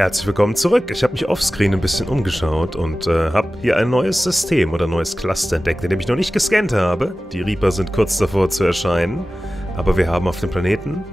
Herzlich willkommen zurück. Ich habe mich offscreen ein bisschen umgeschaut und äh, habe hier ein neues System oder neues Cluster entdeckt, in dem ich noch nicht gescannt habe. Die Reaper sind kurz davor zu erscheinen, aber wir haben auf dem Planeten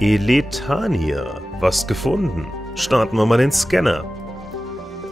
Eletania was gefunden. Starten wir mal den Scanner.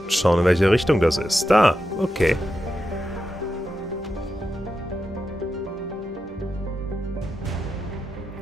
Schauen, in welche Richtung das ist. Da, okay.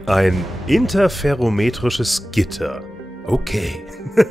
Ein interferometrisches Gitter. Okay.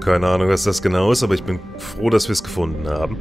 Keine Ahnung, was das genau ist, aber ich bin froh, dass wir es gefunden haben.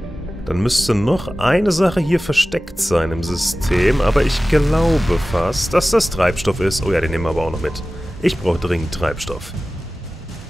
Dann müsste noch eine Sache hier versteckt sein im System, aber ich glaube fast, dass das Treibstoff ist. Oh ja, den nehmen wir aber auch noch mit. Ich brauche dringend Treibstoff.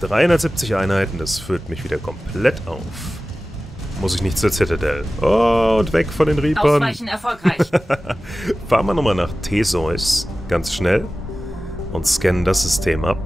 370 Einheiten, das füllt mich wieder komplett auf. Muss ich nicht zur Citadel. Oh, und weg von den Reapern. Ausweichen erfolgreich. Fahren wir nochmal nach Theseus, ganz schnell, und scannen das System ab.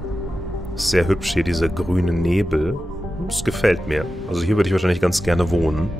Sehr hübsch hier, dieser grüne Nebel. Das gefällt mir. Also hier würde ich wahrscheinlich ganz gerne wohnen.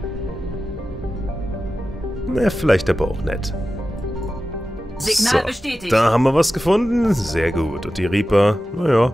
Na, vielleicht aber auch nett. Signal so, bestätigt. Da haben wir was gefunden. Sehr gut. Und die Reaper, naja,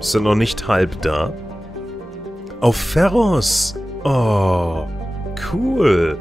sind noch nicht halb da. Auf Ferros. Oh, cool.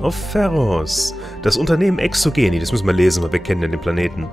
Auf Ferros. Das Unternehmen Exogeni, das müssen wir lesen, weil wir kennen ja den Planeten.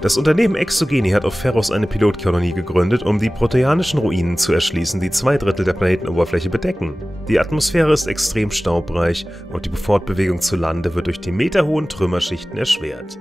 Das Unternehmen Exogeni hat auf Ferros eine Pilotkolonie gegründet, um die proteanischen Ruinen zu erschließen, die zwei Drittel der Planetenoberfläche bedecken. Die Atmosphäre ist extrem staubreich und die Fortbewegung zu Lande wird durch die meterhohen Trümmerschichten erschwert.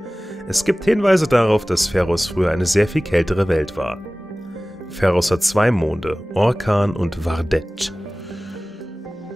Es gibt Hinweise darauf, dass Ferros früher eine sehr viel kältere Welt war. Ferros hat zwei Monde, Orkan und Vardet.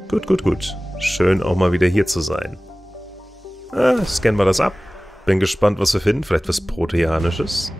Gut, gut, gut. Schön auch mal wieder hier zu sein. Ah, scannen wir das ab. Bin gespannt, was wir finden. Vielleicht was Proteanisches.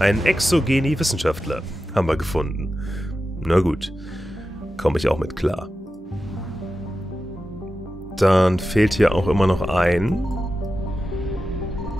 Ein Exogeni-Wissenschaftler haben wir gefunden. Na gut. Komme ich auch mit klar. Dann fehlt hier auch immer noch ein.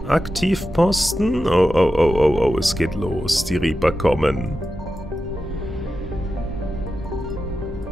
Aktivposten. Oh, oh, oh, oh, oh, es geht los. Die Reaper kommen.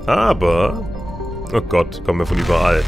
Aber... Oh Gott, kommen wir von überall.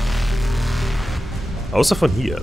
Außer von hier.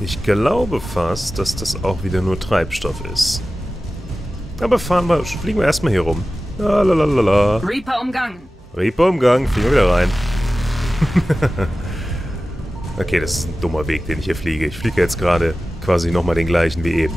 Ich glaube fast, dass das auch wieder nur Treibstoff ist. Aber fahren wir, fliegen wir erstmal hier rum. Lalalala. Reaper umgangen. Reaper Umgang, fliegen wir wieder rein. okay, das ist ein dummer Weg, den ich hier fliege. Ich fliege jetzt gerade quasi nochmal den gleichen wie eben.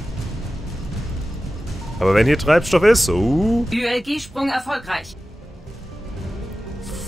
Aber wenn hier Treibstoff ist, uh, ULG-Sprung erfolgreich.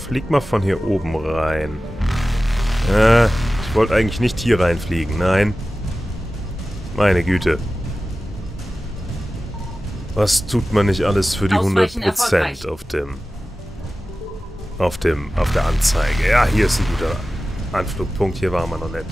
flieg mal von hier oben rein. Äh, ich wollte eigentlich nicht hier reinfliegen, nein. Meine Güte. Was tut man nicht alles für die Ausweichen 100% erfolgreich. auf dem... Auf dem... auf der Anzeige. Ja, hier ist ein guter Anflugpunkt. Hier waren wir noch nicht.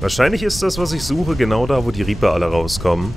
Wahrscheinlich ist das, was ich suche, genau da, wo die Reaper alle rauskommen.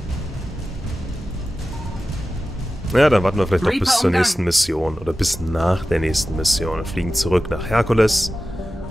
Ja, dann warten wir vielleicht noch Reaper bis zur nächsten Mission. Oder bis nach der nächsten Mission. Und fliegen zurück nach Herkules.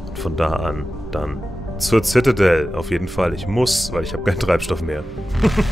Und von da an dann zur Citadel. Auf jeden Fall. Ich muss, weil ich habe keinen Treibstoff mehr.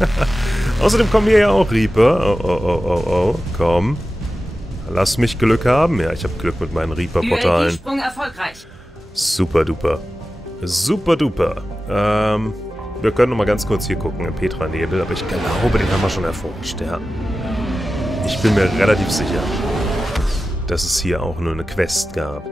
Außerdem kommen hier ja auch Reaper. Oh, oh, oh, oh, oh. Komm. Lass mich Glück haben. Ja, ich habe Glück mit meinen Reaper-Portalen. Erfolgreich. Super duper. Super duper. Ähm, wir können noch mal ganz kurz hier gucken im Petra-Nebel, aber ich glaube, den haben wir schon erforscht, ja. Ich bin mir relativ sicher, dass es hier auch nur eine Quest gab.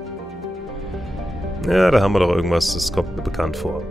Ja, da haben wir doch irgendwas, das kommt mir bekannt vor.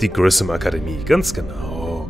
Die Grissom Akademie, ganz genau.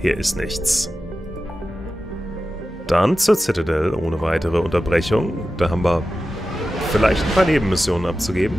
Hier ist nichts. Dann zur Citadel ohne weitere Unterbrechung. Da haben wir vielleicht ein paar Nebenmissionen abzugeben.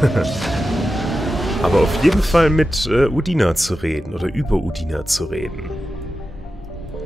Aber auf jeden Fall mit äh, Udina zu reden oder über Udina zu reden.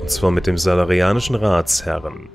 Und zwar mit dem salarianischen Ratsherren,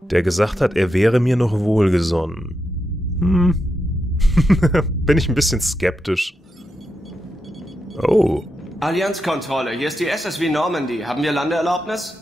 der gesagt hat, er wäre mir noch wohlgesonnen. Hm. Bin ich ein bisschen skeptisch. Oh, Allianzkontrolle, hier ist die SSW Normandy. Haben wir Landeerlaubnis?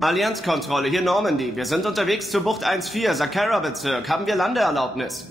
Allianzkontrolle, hier Normandy. Wir sind unterwegs zur Bucht 1-4, Sakara-Bezirk. Haben wir Landeerlaubnis?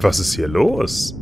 was ist hier los?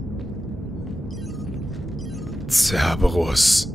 Cerberus.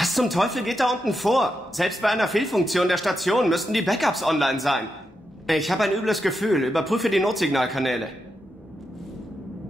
Was zum Teufel geht da unten vor? Selbst bei einer Fehlfunktion der Station müssten die Backups online sein. Ich habe ein übles Gefühl. Überprüfe die Notsignalkanäle.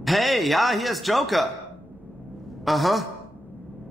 Hey, ja, hier ist Joker. Aha.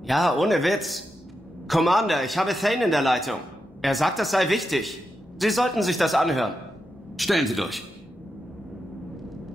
Ja, ohne Witz. Commander, ich habe Thane in der Leitung. Er sagt, das sei wichtig. Sie sollten sich das anhören. Stellen Sie durch.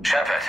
Shepard,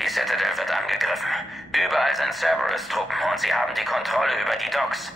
die Citadel wird angegriffen. Überall sind Cerberus-Truppen und sie haben die Kontrolle über die Docks.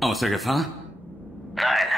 Außer Gefahr? Nein,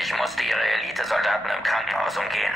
ich musste ihre Elitesoldaten im Krankenhaus umgehen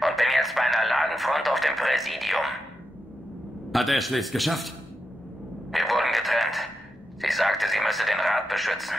und bin jetzt bei einer Lagenfront auf dem Präsidium. Hat Ashley es geschafft? Wir wurden getrennt. Sie sagte, sie müsse den Rat beschützen.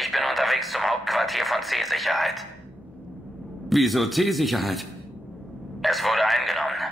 Ich bin unterwegs zum Hauptquartier von C-Sicherheit. Wieso T-Sicherheit? Es wurde eingenommen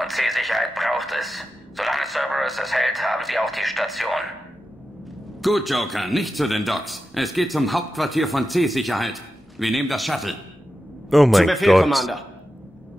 und C-Sicherheit braucht es. Solange Cerberus es hält, haben sie auch die Station. Gut, Joker, nicht zu den Docks. Es geht zum Hauptquartier von C-Sicherheit. Wir nehmen das Shuttle. Oh Zu mein Befehl, Gott. Commander.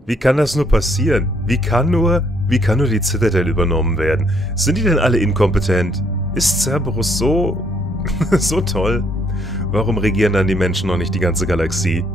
Wie kann das nur passieren? Wie kann nur, wie kann nur die Citadel übernommen werden? Sind die denn alle inkompetent? Ist Cerberus so, so toll? Warum regieren dann die Menschen noch nicht die ganze Galaxie?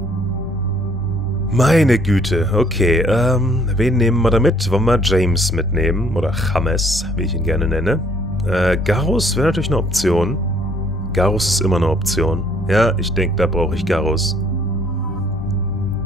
Meine Güte, okay, ähm, wen nehmen wir da mit? Wollen wir James mitnehmen? Oder James, wie ich ihn gerne nenne. Äh, Garus wäre natürlich eine Option. Garus ist immer eine Option. Ja, ich denke, da brauche ich Garus.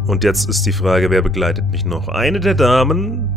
Und jetzt ist die Frage, wer begleitet mich noch? Eine der Damen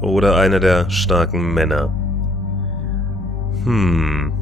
oder einer der starken Männer? Hm.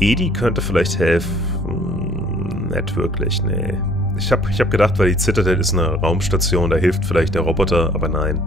Edi könnte vielleicht helfen. Nicht wirklich, nee. Ich habe ich hab gedacht, weil die Citadel ist eine Raumstation, da hilft vielleicht der Roboter, aber nein.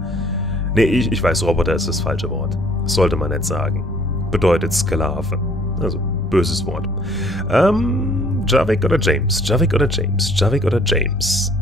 Nee, ich, ich weiß, Roboter ist das falsche Wort. Das sollte man nicht sagen. Bedeutet Sklave. Also, böses Wort. Ähm, Javik oder James? Javik oder James? Javik oder James?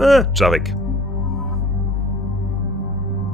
Äh, Javik.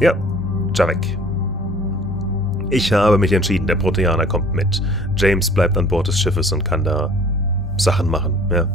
Ja, Javik. Ich habe mich entschieden, der Proteaner kommt mit. James bleibt an Bord des Schiffes und kann da Sachen machen, ja.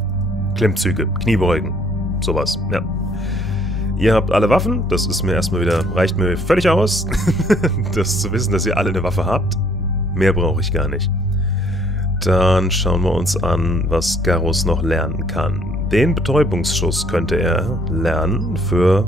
Klimmzüge, Kniebeugen, sowas, ja. Ihr habt alle Waffen, das ist mir erstmal wieder, reicht mir völlig aus, das zu wissen, dass ihr alle eine Waffe habt. Mehr brauche ich gar nicht. Dann schauen wir uns an, was Garus noch lernen kann. Den Betäubungsschuss könnte er lernen für...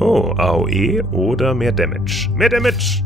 Oh, AOE oder mehr Damage. Mehr Damage!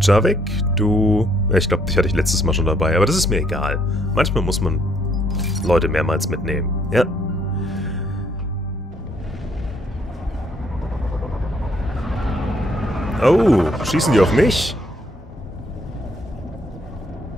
Javik, du... Ich glaube, dich hatte ich letztes Mal schon dabei, aber das ist mir egal. Manchmal muss man Leute mehrmals mitnehmen. Ja. Oh, schießen die auf mich?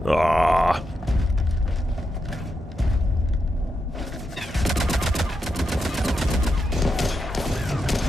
Ah.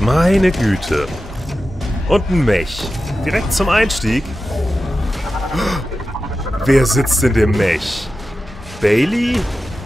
Meine Güte. Und ein Mech. Direkt zum Einstieg. Wer sitzt in dem Mech? Bailey?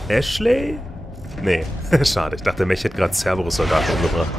Ashley? Nee, schade. Ich dachte, Mech hätte gerade Cerberus-Soldaten umgebracht.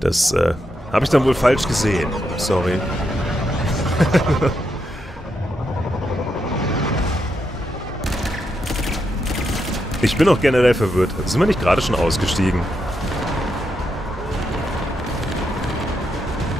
Das, äh, habe ich dann wohl falsch gesehen. Sorry. ich bin auch generell verwirrt. Sind wir nicht gerade schon ausgestiegen?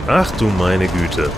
Ach du meine Güte.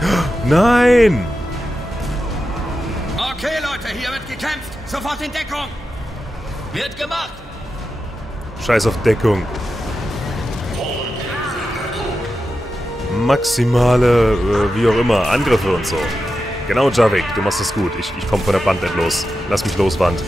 Nein! Sofort in Deckung. Wird gemacht! Scheiß auf Deckung. Maximale, äh, wie auch immer, Angriffe und so. Genau, Javik, du machst das gut. Ich, ich komme von der Wand nicht los. Lass mich los, Wand.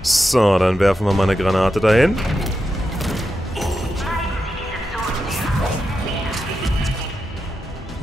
So, dann werfen wir mal eine Granate dahin.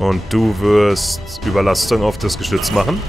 Und du wirst Überlastung auf das Geschütz machen.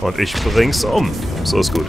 Und ich bring's um. So ist gut.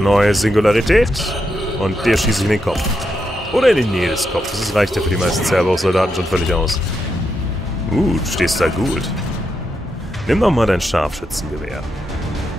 Neue Singularität. Und dir schieße ich in den Kopf. Oder in die Nähe des Kopfes. Das reicht ja für die meisten Cerberus-Soldaten schon völlig aus. Uh, du stehst da gut. Nimm doch mal dein Scharfschützengewehr.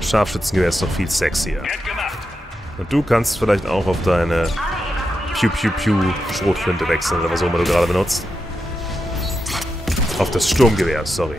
Scharfschützengewehr ist doch viel sexier. Und du kannst vielleicht auch auf deine Piu-Piu-Piu-Schrotflinte wechseln, oder was auch immer du gerade benutzt. Auf das Sturmgewehr, sorry.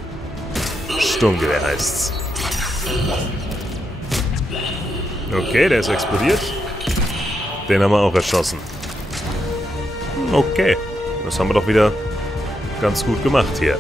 Sturmgewehr heißt's. Okay, der ist explodiert. Den haben wir auch erschossen. Okay, das haben wir doch wieder ganz gut gemacht hier.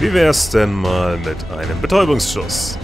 Wie wär's denn mal mit einem Betäubungsschuss?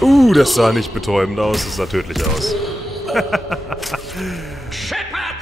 Uh, das sah nicht betäubend aus, das sah tödlich aus. Shepard!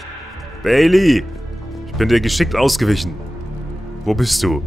Bailey! Ich bin dir geschickt ausgewichen. Wo bist du?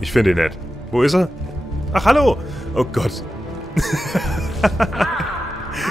Ich finde ihn nicht. Wo ist er? Ach, hallo! Oh Gott.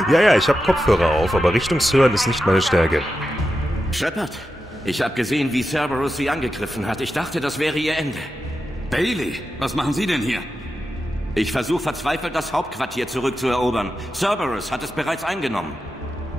ja, ja, ich habe Kopfhörer auf, aber Richtungshören ist nicht meine Stärke. Shepard, ich habe gesehen, wie Cerberus sie angegriffen hat. Ich dachte, das wäre ihr Ende. Bailey, was machen Sie denn hier? Ich versuche verzweifelt, das Hauptquartier zurückzuerobern. Cerberus hat es bereits eingenommen.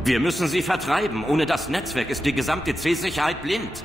Wir müssen sie vertreiben. Ohne das Netzwerk ist die gesamte C-Sicherheit blind.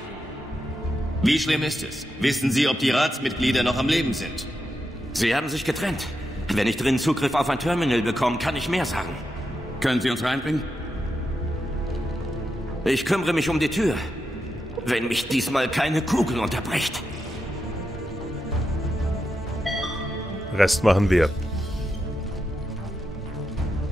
Wie schlimm ist es? Wissen Sie, ob die Ratsmitglieder noch am Leben sind? Sie haben sich getrennt. Wenn ich drin Zugriff auf ein Terminal bekomme, kann ich mehr sagen. Können Sie uns reinbringen? Ich kümmere mich um die Tür. Wenn mich diesmal keine Kugel unterbricht. Rest machen wir.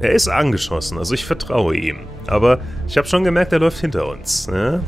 Er ist angeschossen, also ich vertraue ihm. Aber ich habe schon gemerkt, er läuft hinter uns. Ne?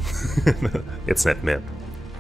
jetzt nicht mehr.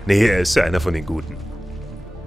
Nee, er ist ja einer von den Guten.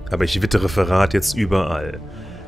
Aber ich wittere Verrat jetzt überall.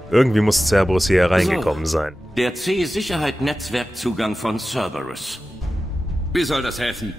Irgendwie muss Cerberus hier hereingekommen So. sein. Der C-Sicherheit-Netzwerkzugang von Cerberus. Wie soll das helfen?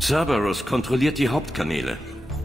Cerberus kontrolliert die Hauptkanäle.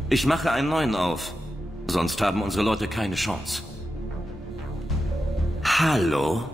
Ich mache einen neuen auf. Sonst haben unsere Leute keine Chance. Hallo?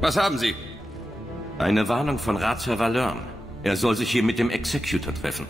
Was haben Sie? Eine Warnung von Ratsherr Valern. Er soll sich hier mit dem Executor treffen.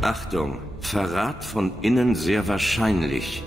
Achtung, Verrat von innen sehr wahrscheinlich.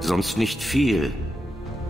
Sonst nicht viel.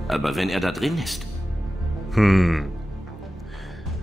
Aber wenn er da drin ist,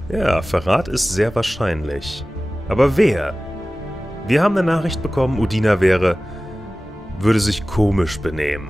Ja, Verrat ist sehr wahrscheinlich. Aber wer? Wir haben eine Nachricht bekommen, Udina wäre... würde sich komisch benehmen.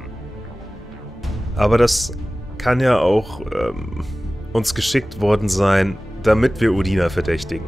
Aber das kann ja auch ähm, uns geschickt worden sein, damit wir Udina verdächtigen.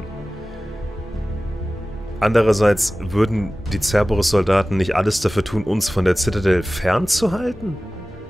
Andererseits würden die Cerberus-Soldaten nicht alles dafür tun, uns von der Citadel fernzuhalten?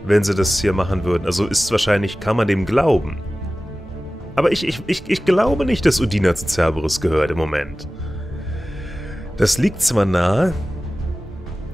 Wenn sie das hier machen würden. Also ist wahrscheinlich, kann man dem glauben. Aber ich, ich, ich, ich glaube nicht, dass Udina zu Cerberus gehört im Moment. Das liegt zwar nahe,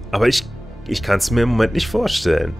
aber ich, ich kann es mir im Moment nicht vorstellen.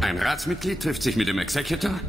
Ein Ratsmitglied trifft sich mit dem Executor?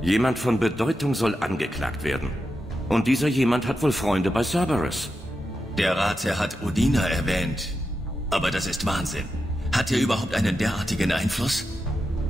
jemand von Bedeutung soll angeklagt werden. Und dieser jemand hat wohl Freunde bei Cerberus. Der Ratsherr hat Udina erwähnt. Aber das ist Wahnsinn. Hat er überhaupt einen derartigen Einfluss?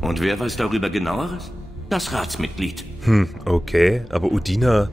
Und wer weiß darüber genaueres? Das Ratsmitglied. Hm, okay, aber Udina...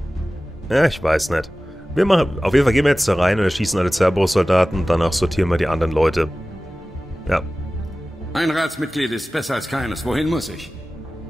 Ja, ich weiß nicht. Wir machen, auf jeden Fall gehen wir jetzt da rein und erschießen alle Cerberus-Soldaten. Danach sortieren wir die anderen Leute. Ja, Ein Ratsmitglied ist besser als keines. Wohin muss ich?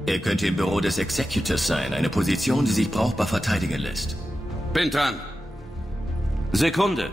Er könnte im Büro des Executors sein, eine Position, die sich brauchbar verteidigen lässt. Bin dran. Sekunde.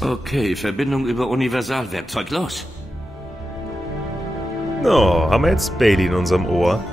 Okay, Verbindung über Universalwerkzeug. Los. Oh, haben wir jetzt Bailey in unserem Ohr?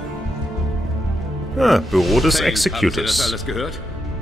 Ah, Büro des Thane, Haben Sie das Executors. alles gehört?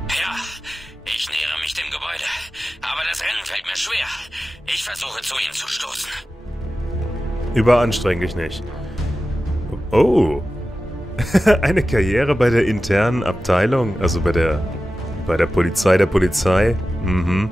Ja, ich nähere mich dem Gebäude. Aber das Rennen fällt mir schwer. Ich versuche zu ihnen zu stoßen. Überanstreng dich nicht. Oh. Eine Karriere bei der internen Abteilung, also bei der bei der Polizei der Polizei. Mhm.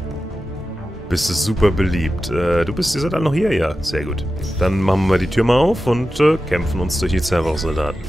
Bist du super beliebt. Äh, du bist, ihr seid alle noch hier? Ja, sehr gut. Dann machen wir die Tür mal auf und äh, kämpfen uns durch die Cerberus-Soldaten.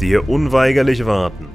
Die hier unweigerlich warten.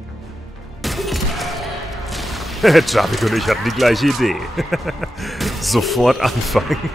Javik und ich hatten die gleiche Idee. Sofort anfangen.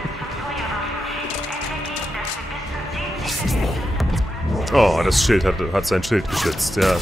Oh, das Schild hat, hat sein Schild geschützt, ja.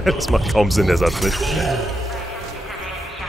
das macht kaum Sinn, der Satz nicht.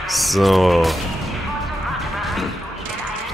So.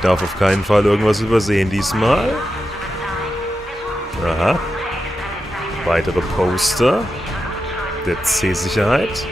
Ich darf auf keinen Fall irgendwas übersehen diesmal. Aha. Weitere Poster. Der C-Sicherheit.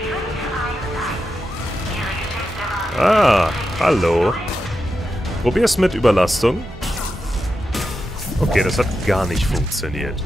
Ah, hallo. Probier's mit Überlastung. Okay, das hat gar nicht funktioniert.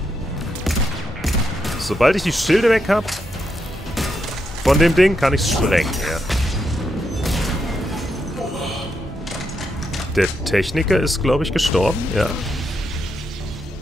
Sobald ich die Schilde weg habe, von dem Ding kann ich's sprengen, ja. Der Techniker ist, glaube ich, gestorben. Ja.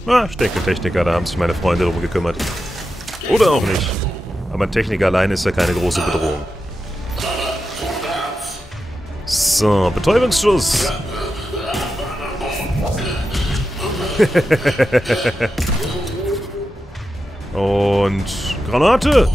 Ah, ich denke, Techniker, da haben sich meine Freunde drum gekümmert. Oder auch nicht. Aber ein Techniker allein ist ja keine große Bedrohung. So, Betäubungsschuss. Und Granate.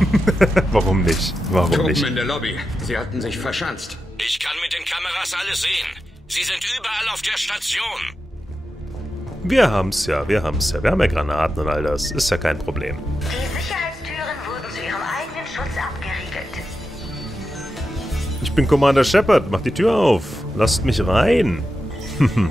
Warum nicht? Warum Truppen nicht? in der Lobby. Sie hatten sich verschanzt. Ich kann mit den Kameras alles sehen. Sie sind überall auf der Station. Wir haben's ja, wir haben's ja. Wir haben ja Granaten und all das. Ist ja kein Problem. Die Sicherheitstüren wurden zu ihrem eigenen Schutz abgeriegelt. Ich bin Commander Shepard. Mach die Tür auf. Lasst mich rein.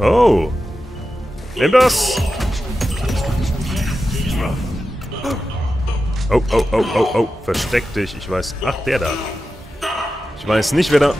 oh. Nimm das. Oh, oh, oh, oh, oh. Versteck dich. Ich weiß... Ach, der da. Ich weiß nicht, wer da...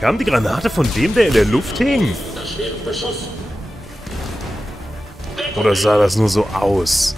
Kam die Granate von dem, der in der Luft hing? Oder sah das nur so aus?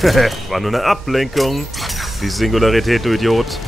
War nur eine Ablenkung. Die Singularität, du Idiot.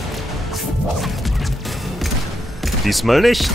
Diesmal nicht.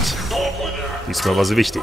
Diesmal war sie wichtig.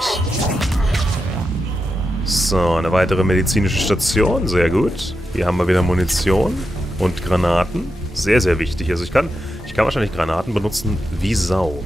So, eine weitere medizinische Station. Sehr gut. Hier haben wir wieder Munition und Granaten. Sehr, sehr wichtig. Also ich kann, ich kann wahrscheinlich Granaten benutzen wie Sau.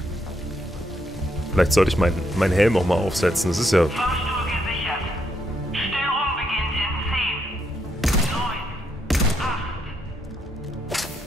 Vielleicht sollte ich meinen mein Helm auch mal aufsetzen. Das ist ja... Fahrstuhl gesichert. Störung beginnt in 10, 9,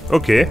8. Okay.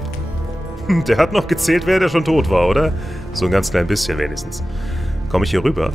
Der hat noch gezählt, wer der schon tot war, oder? So ein ganz klein bisschen wenigstens. Komme ich hier rüber?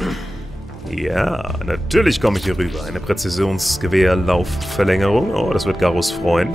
Ja, natürlich komme ich hier rüber. Eine Präzisionsgewehr-Laufverlängerung. Oh, das wird Garus freuen.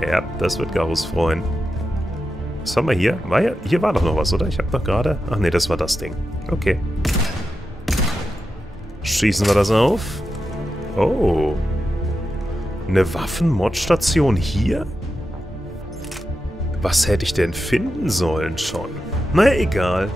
Ja, das wird Garus freuen. Was haben wir hier? War hier? Hier war doch noch was, oder? Ich habe doch gerade... Ach nee, das war das Ding. Okay. Schießen wir das auf. Oh. Eine Waffenmodstation hier? Was hätte ich denn finden sollen schon? Na egal.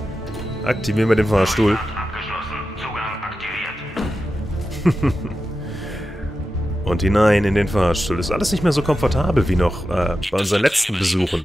Aktivieren wir den Fahrstuhl. Und hinein in den Fahrstuhl. Ist alles nicht mehr so komfortabel wie noch äh, bei unseren letzten Besuchen.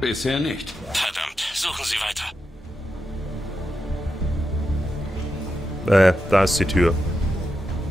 Bisher nicht. Verdammt, suchen Sie weiter. Äh, da ist die Tür.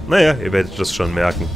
Naja, ihr werdet das schon merken.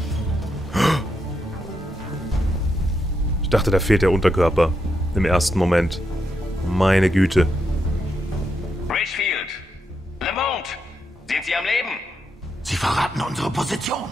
Ich dachte, da fehlt der Unterkörper. Im ersten Moment. Meine Güte. Verraten unsere Position.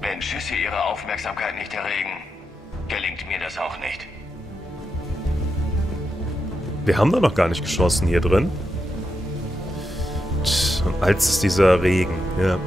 Wenn Schüsse Ihre Aufmerksamkeit nicht erregen, gelingt mir das auch nicht. Wir haben da noch gar nicht geschossen hier drin. Und als ist dieser Regen. Ja.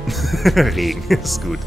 Regen ist gut.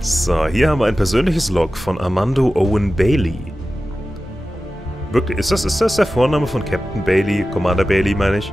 So, hier haben wir ein persönliches Log von Armando Owen Bailey. Wirklich, ist das, ist das der Vorname von Captain Bailey, Commander Bailey, meine ich?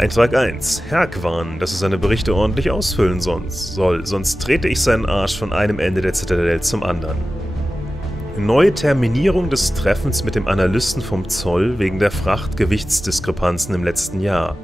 Eintrag 1. Herkwan, dass er seine Berichte ordentlich ausfüllen sonst soll, sonst trete ich seinen Arsch von einem Ende der Zitadelle zum anderen. Neue Terminierung des Treffens mit dem Analysten vom Zoll wegen der Frachtgewichtsdiskrepanzen im letzten Jahr.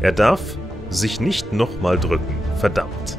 Er darf sich nicht nochmal drücken. Verdammt.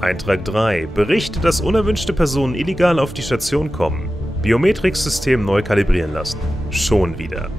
Eintrag 3. Berichte, dass unerwünschte Personen illegal auf die Station kommen. Biometriksystem neu kalibrieren lassen. Schon wieder.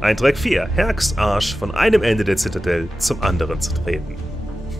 Eintrag 4. Herks Arsch von einem Ende der Zitadelle zum anderen zu treten.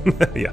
ja.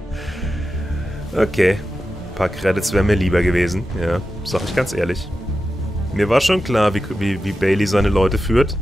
Okay. Ein paar Credits wären mir lieber gewesen. Ja, sag ich ganz ehrlich. Mir war schon klar, wie, wie, wie Bailey seine Leute führt.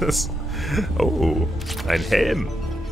Das- oh, ein Helm.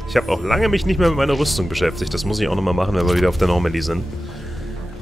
Ich habe auch lange mich nicht mehr mit meiner Rüstung beschäftigt. Das muss ich auch nochmal machen, wenn wir wieder auf der Normandy sind.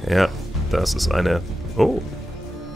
Ja, das ist eine... Oh,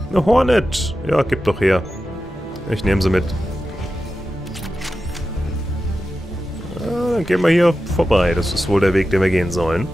eine Hornet. Ja, gib doch her. Ich nehme sie mit. Dann gehen wir hier vorbei. Das ist wohl der Weg, den wir gehen sollen.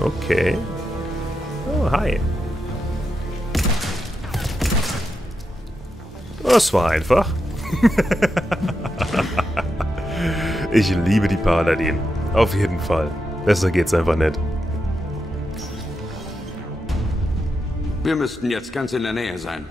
Okay. Oh, hi. Das war einfach. ich liebe die Paladin. Auf jeden Fall. Besser geht's einfach nicht. Wir müssten jetzt ganz in der Nähe sein.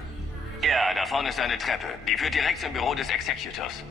Ja, da vorne ist eine Treppe. Die führt direkt zum Büro des Executors.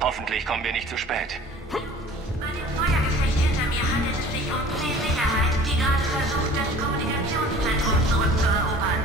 Hoffentlich kommen wir nicht zu spät. Bei dem Feuergefecht hinter mir handelt es sich um C-Sicherheit, die gerade versucht,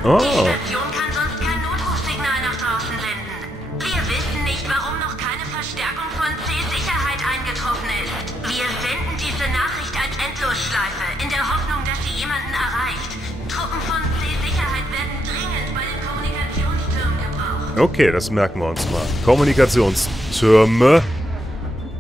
Oh. Die Station kann sonst kein Notrufsignal nach draußen senden. Wir wissen nicht, warum noch keine Verstärkung von C-Sicherheit eingetroffen ist. Wir senden diese Nachricht als Endlosschleife, in der Hoffnung, dass sie jemanden erreicht. Truppen von C-Sicherheit werden dringend bei den Kommunikationstürmen gebraucht. Okay, das merken wir uns mal. Kommunikationstürme.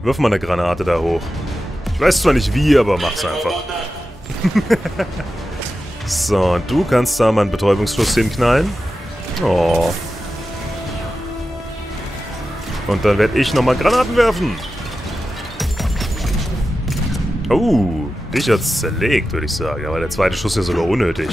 Wirf mal eine Granate da hoch. Ich weiß zwar nicht wie, aber mach's einfach. so, du kannst da mal einen Betäubungsschluss hinknallen. Oh. Und dann werde ich nochmal Granaten werfen. Oh, dich hat's zerlegt, würde ich sagen. Aber der zweite Schuss ist ja sogar unnötig.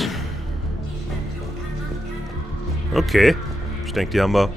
Okay. Ich denke, die haben wir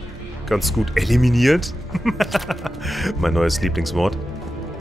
ganz gut eliminiert. mein neues Lieblingswort.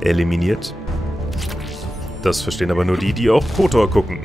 Eliminiert. Das verstehen aber nur die, die auch Kotor gucken.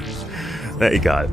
Na, egal.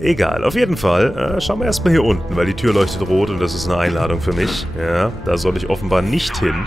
Egal. Auf jeden Fall äh, schauen wir erstmal hier unten, weil die Tür leuchtet rot und das ist eine Einladung für mich. Ja, da soll ich offenbar nicht hin.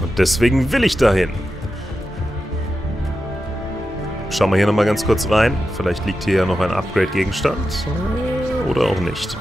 Und deswegen will ich dahin. Schauen wir hier nochmal ganz kurz rein. Vielleicht liegt hier ja noch ein Upgrade-Gegenstand. Oder auch nicht.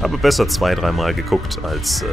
Habe besser zwei, dreimal geguckt, als äh,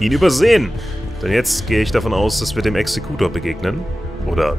ihn übersehen. Denn jetzt gehe ich davon aus, dass wir dem Exekutor begegnen. Oder...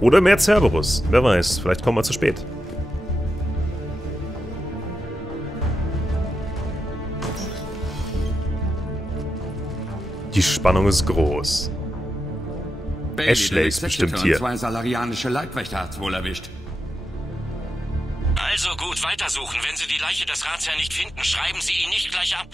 Oder mehr Cerberus. Wer weiß, vielleicht kommen wir zu spät. Die Spannung ist groß. Bailey, Ashley ist bestimmt hier. Zwei salarianische Leibwächter hat's wohl erwischt. Gut, weitersuchen. Wenn Sie die Leiche des Ratsherrn nicht finden, schreiben Sie ihn nicht gleich ab.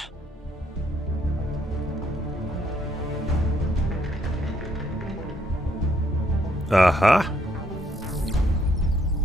Aha.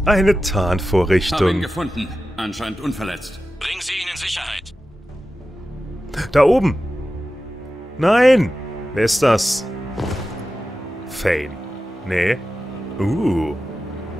Eine Hab ihn Tarnvorrichtung. gefunden. Anscheinend unverletzt. Bringen Sie ihn in Sicherheit. Da oben. Nein. Wer ist das? Fane. Nee. Uh.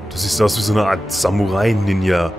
Du siehst aus wie so eine Art Samurai-Ninja.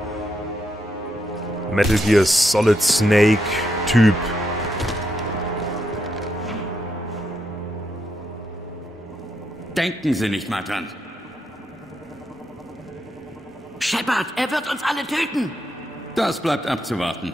Metal Gear Solid Snake Typ. Denken Sie nicht mal dran. Shepard, er wird uns alle töten. Das bleibt abzuwarten.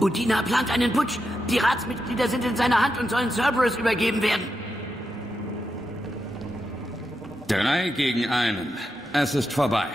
Udina plant einen Putsch. Die Ratsmitglieder sind in seiner Hand und sollen Cerberus übergeben werden. Drei gegen einen. Es ist vorbei.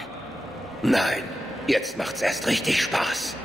Nein, jetzt macht's erst richtig Spaß.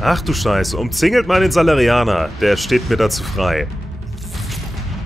Ach du Scheiße, umzingelt mal den Salarianer. Der steht mir dazu frei.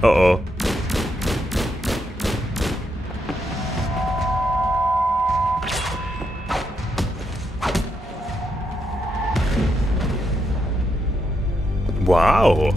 Oh oh. Wow.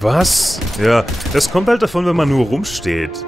Was? Ja, das kommt halt davon, wenn man nur rumsteht.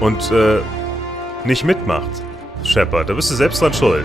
Und, äh, nicht mitmacht. Shepard, da bist du selbst dran schuld.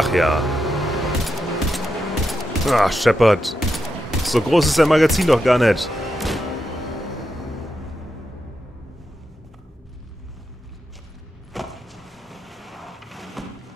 Ach ja. Ach, Shepard. So groß ist dein Magazin doch gar nicht.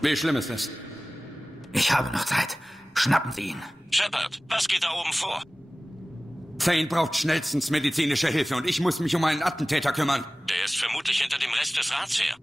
Wie schlimm ist es? Ich habe noch Zeit. Schnappen Sie ihn. Shepard, was geht da oben vor? Thane braucht schnellstens medizinische Hilfe und ich muss mich um einen Attentäter kümmern. Der ist vermutlich hinter dem Rest des Rats her.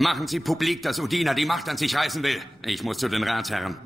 Machen Sie publik, dass Udina die Macht an sich reißen will. Ich muss zu den Ratsherren.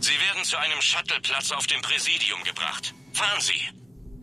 Sie werden zu einem Shuttleplatz auf dem Präsidium gebracht. Fahren Sie.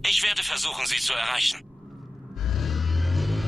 Ich werde versuchen, Sie zu erreichen.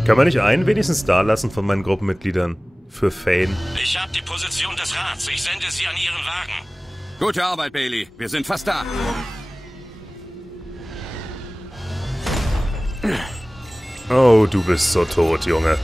Kann man nicht einen wenigstens da lassen von meinen Gruppenmitgliedern? Für Fane. Ich habe die Position des Rats. Ich sende Sie an Ihren Wagen. Gute Arbeit, Bailey. Wir sind fast da. Oh, du bist so tot, Junge.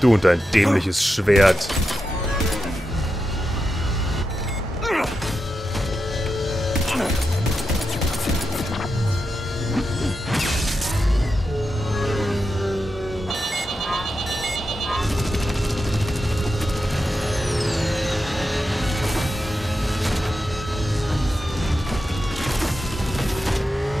Du und dein dämliches Schwert.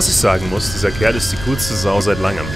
Was ich sagen muss, dieser Kerl ist die coolste Sau seit langem.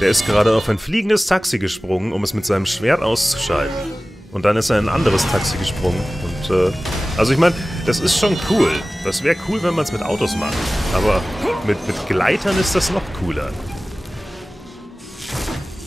Der ist gerade auf ein fliegendes Taxi gesprungen, um es mit seinem Schwert auszuschalten. Und dann ist er in ein anderes Taxi gesprungen. Und, äh, also ich meine, das ist schon cool. Das wäre cool, wenn man es mit Autos macht. Aber mit, mit Gleitern ist das noch cooler.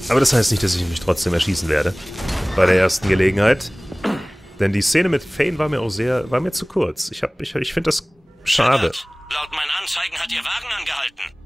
Aber das heißt nicht, dass ich mich trotzdem erschießen werde. Bei der ersten Gelegenheit. Denn die Szene mit Fane war mir auch sehr, war mir zu kurz. Ich hab, ich, ich finde das schade. Laut meinen Anzeigen hat Ihr Wagen angehalten.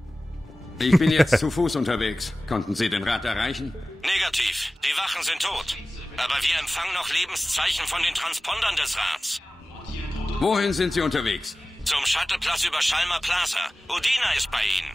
Ich bin jetzt zu Fuß unterwegs. Konnten Sie den Rat erreichen? Negativ. Die Wachen sind tot. Aber wir empfangen noch Lebenszeichen von den Transpondern des Rats. Wohin sind Sie unterwegs? Zum Shuttleplatz über Schalmer Plaza. Udina ist bei Ihnen.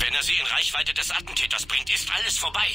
Wenn er Sie in Reichweite des Attentäters bringt, ist alles vorbei.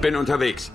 Bin unterwegs.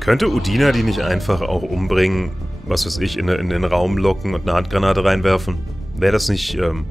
Könnte Udina die nicht einfach auch umbringen, was weiß ich, in, in den Raum locken und eine Handgranate reinwerfen? Wäre das nicht ähm,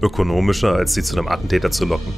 ökonomischer, als sie zu einem Attentäter zu locken?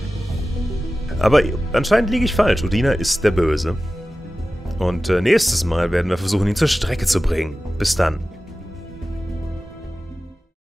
Aber anscheinend liege ich falsch. Udina ist der Böse. Und äh, nächstes Mal werden wir versuchen, ihn zur Strecke zu bringen. Bis dann.